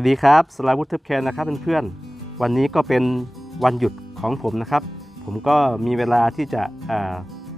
วัสดีครับสลาวุฒิเทพแคนนะครับเพื่อนๆวันนี้ก็เป็นวันหยุดของผมนะครับ ผมก็มีเวลาที่จะ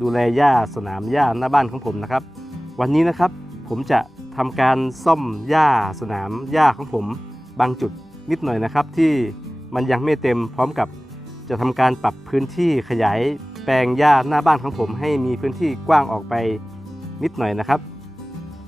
ดูแลหญ้าสนามหญ้าหน้าบ้านของผมนะครับ วันนี้นะครับผมจะทำการซ่อมหญ้าสนามหญ้าของผม บางจุดนิดหน่อยนะครับ ที่มันยังไม่เต็มพร้อมกับจะทำการปรับพื้นที่ขยายแปลงหญ้าหน้าบ้านของผม ให้มีพื้นที่กว้างออกไปนิดหน่อยนะครับ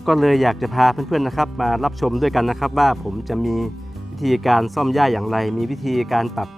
ก็เลยอยากจะพาเพื่อนๆนะครับ มารับชมด้วยกันนะครับ ว่าผมจะมีวิธีการซ่อมหญ้าอย่างไร มีวิธีการปรับ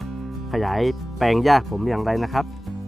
ขยายแปลงหญ้าผมอย่างไรนะครับ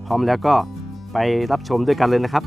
พร้อมแล้วก็ไปรับชมด้วยกันเลยนะครับ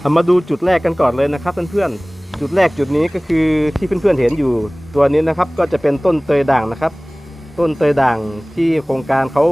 เรามาดูจุดแรกกันก่อนเลยนะครับเพื่อนๆจุดแรกจุดนี้ก็คือที่เพื่อนๆเห็นอยู่ตัวนี้นะครับ ก็จะเป็นต้นเตยด่างนะครับ ต้นเตยด่างที่โครงการเขา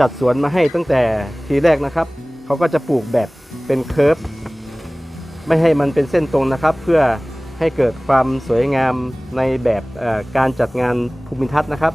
จัดสวนมาให้ตั้งแต่ทีแรกนะครับ เขาก็จะปลูกแบบเป็นเคิร์ฟไม่ให้มันเป็นเส้นตรงนะครับ เพื่อให้เกิดความสวยงามในแบบการจัดงานภูมิทัศน์นะครับ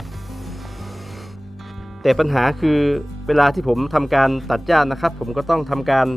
แต่ปัญหาคือเวลาที่ผมทำการตัดหญ้านะครับ ผมก็ต้องทำการ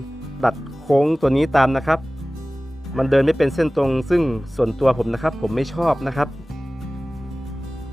ดัดโค้งตัวนี้ตามนะครับ มันเดินไม่เป็นเส้นตรง ซึ่งส่วนตัวผมนะครับ ผมไม่ชอบนะครับ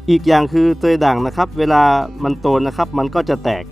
อีกอย่างคือเตยด่างนะครับ เวลามันโตนะครับ มันก็จะแตก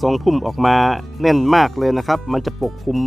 ทรงพุ่มออกมาแน่นมากเลยนะครับ มันจะปกคลุม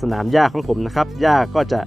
สนามหญ้าของผมนะครับหญ้าก็จะ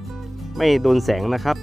ไม่โดนแสงนะครับ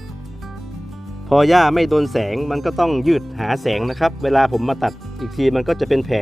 พอหญ้าไม่โดนแสงมันก็ต้องยืดหาแสงนะครับ เวลาผมมาตัดอีกทีมันก็จะเป็นแผล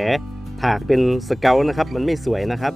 ถากเป็นสเกลนะครับ มันไม่สวยนะครับ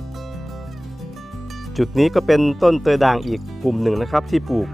จุดนี้ก็เป็นต้นเตยด่างอีกกลุ่มหนึ่งนะครับ ที่ปลูก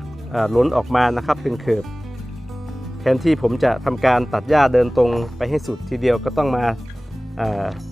ล้นออกมานะครับเป็นเขิบแทนที่ผมจะทำการตัดหญ้าเดินตรงไปให้สุดทีเดียวก็ต้องมา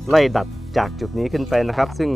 ไล่ดัดจากจุดนี้ขึ้นไปนะครับ ซึ่ง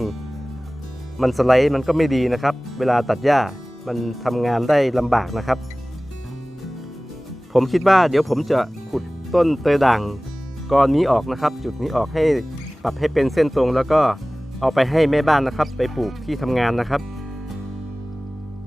มันสไลด์มันก็ไม่ดีนะครับ เวลาตัดหญ้ามันทำงานได้ลำบากนะครับ ผมคิดว่าเดี๋ยวผมจะขุดต้นเตยด่างกอนนี้ออกนะครับ จุดนี้ออกให้ปรับให้เป็นเส้นตรงแล้วก็เอาไปให้แม่บ้านนะครับ ไปปลูกที่ทำงานนะครับ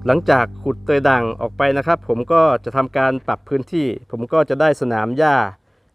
หลังจากขุดเตยด่างออกไปนะครับ ผมก็จะทำการปรับพื้นที่ ผมก็จะได้สนามหญ้า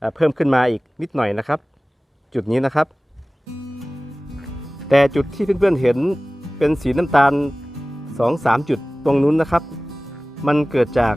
อ่าเพิ่มขึ้นมาอีกนิดหน่อยนะครับ จุดนี้นะครับ แต่จุดที่เพื่อนๆเห็นเป็นสีน้ำตาล 2-3 จุดตรงนู้นนะครับ มันเกิดจาก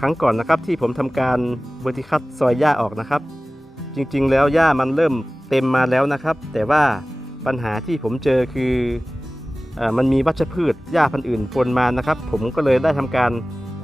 ครั้งก่อนนะครับที่ผมทำการเวอร์ติคัตซอยหญ้าออกนะครับ จริงๆแล้วหญ้ามันเริ่มเต็มมาแล้วนะครับ แต่ว่าปัญหาที่ผมเจอคือเออมันมีวัชพืชหญ้าพันธุ์อื่นปนมานะครับ ผมก็เลยได้ทำการ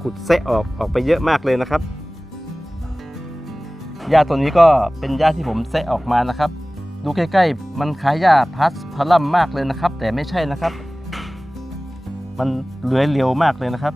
ขุดแซะออกออกไปเยอะมากเลยนะครับ หญ้าตัวนี้ก็เป็นหญ้าที่ผมแซะออกมานะครับ ดูใกล้ๆ มันคล้ายหญ้าพัสพลัมมากเลยนะครับ แต่ไม่ใช่นะครับ มันเลื้อยเร็วมากเลยนะครับ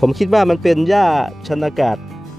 ผมคิดว่ามันเป็นหญ้าชนากาศ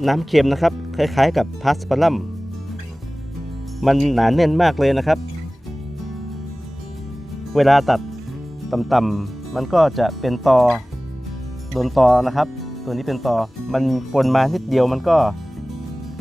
น้ำเค็มนะครับ คล้ายๆ กับพัสพลัมมันหนาแน่นมากเลยนะครับ เวลาตัดต่ำๆมันก็จะเป็นตอโดนตอนะครับ ตัวนี้เป็นต่อมันปนมานิดเดียวมันก็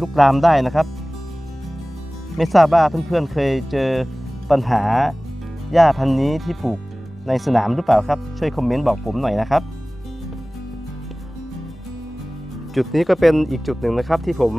ลุกลามได้นะครับ ไม่ทราบว่าเพื่อนๆเคยเจอปัญหาหญ้าพันธุ์นี้ที่ปลูกในสนามหรือเปล่าครับ ช่วยคอมเมนต์บอกผมหน่อยนะครับ จุดนี้ก็เป็นอีกจุดหนึ่งนะครับที่ผม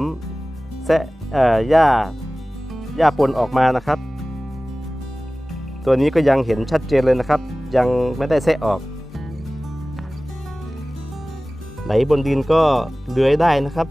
แซะเอ่อหญ้าหญ้าปนออกมานะครับ ตัวนี้ก็ยังเห็นชัดเจนเลยนะครับ ยังไม่ได้แซะออก ไหลบนดินก็เลื้อยได้นะครับ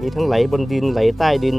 มีทั้งไหลบนดินไหลใต้ดิน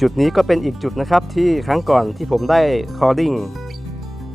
จุดนี้ก็เป็นอีกจุดนะครับที่ครั้งก่อนที่ผมได้คอลิ่ง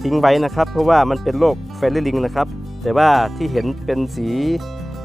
ทิ้งไว้นะครับ เพราะว่ามันเป็นโรคเฟลลิงนะครับ แต่ว่าที่เห็นเป็นสี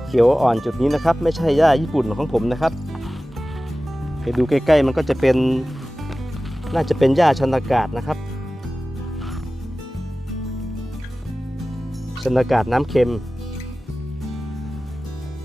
เขียวอ่อนจุดนี้นะครับ ไม่ใช่หญ้าญี่ปุ่นของผมนะครับไปดูใกล้ๆมันก็จะเป็นน่าจะเป็นหญ้าชนากาศนะครับชนากาศน้ำเค็ม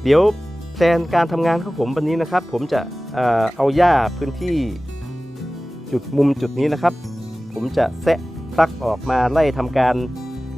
เดี๋ยวแทนการทำงานของผมวันนี้นะครับ ผมจะเอาหญ้าพื้นที่จุดมุมจุดนี้นะครับ ผมจะแซะตักออกมาไล่ทำการ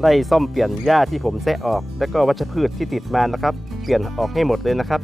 ไล่ซ่อมเปลี่ยนหญ้าที่ผมแซะออก แล้วก็วัชพืชที่ติดมานะครับ เปลี่ยนออกให้หมดเลยนะครับ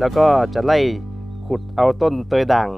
แล้วก็จะไล่ขุดเอาต้นเตยด่าง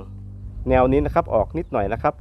แนวนี้นะครับออกนิดหน่อยนะครับ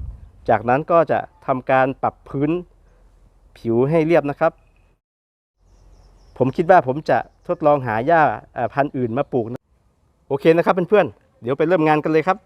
จากนั้นก็จะทำการปรับพื้นผิวให้เรียบนะครับ ผมคิดว่าผมจะ ทดลองหาหญ้าพันธุ์อื่นมาปลูกนะโอเคนะครับเพื่อนๆเดี๋ยวไปเริ่มงานกันเลยครับ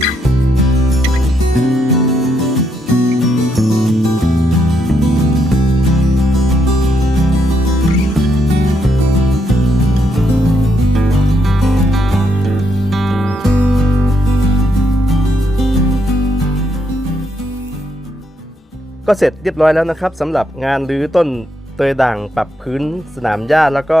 ก็เสร็จเรียบร้อยแล้วนะครับสำหรับงานรื้อต้นเตยด่างปรับพื้นสนามหญ้าแล้วก็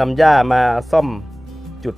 นำหญ้ามาซ่อมจุด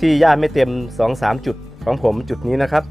ที่หญ้าไม่เต็ม 2-3 จุดของผมจุดนี้นะครับ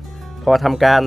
พอทำการ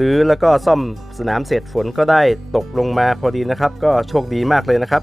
รื้อแล้วก็ซ่อมสนามเสร็จฝนก็ได้ตกลงมาพอดีนะครับ ก็โชคดีมากเลยนะครับ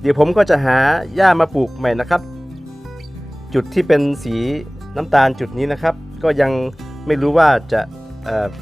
เดี๋ยวผมก็จะหาหญ้ามาปลูกใหม่นะครับ จุดที่เป็นสีน้ำตาลจุดนี้นะครับ ก็ยังไม่รู้ว่าจะ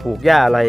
ปลูกหญ้าอะไร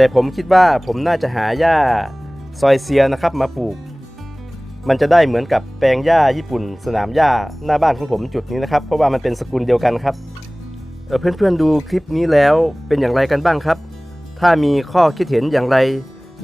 แต่ผมคิดว่าผมน่าจะหาหญ้าซอยเซียนะครับมาปลูก มันจะได้เหมือนกับแปลงหญ้าญี่ปุ่น สนามหญ้าหน้าบ้านของผมจุดนี้นะครับ เพราะว่ามันเป็นสกุลเดียวกันครับเเพื่อนๆดูคลิปนี้แล้วเป็นอย่างไรกันบ้างครับ ถ้ามีข้อคิดเห็นอย่างไร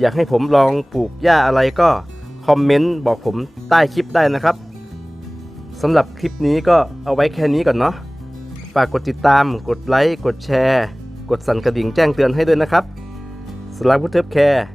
อยากให้ผมลองปลูกหญ้าอะไรก็คอมเมนต์บอกผมใต้คลิปได้นะครับสำหรับคลิปนี้ก็เอาไว้แค่นี้ก่อนเนาะฝากกดติดตาม กดไลค์ กดแชร์ กดสั่นกระดิ่งแจ้งเตือนให้ด้วยนะครับ สำหรับพุทเทิบแคร์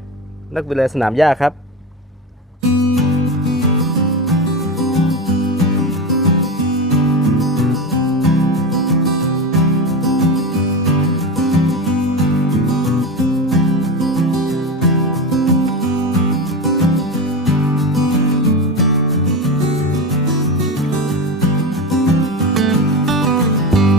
นักวิเลยสนามหญ้าครับ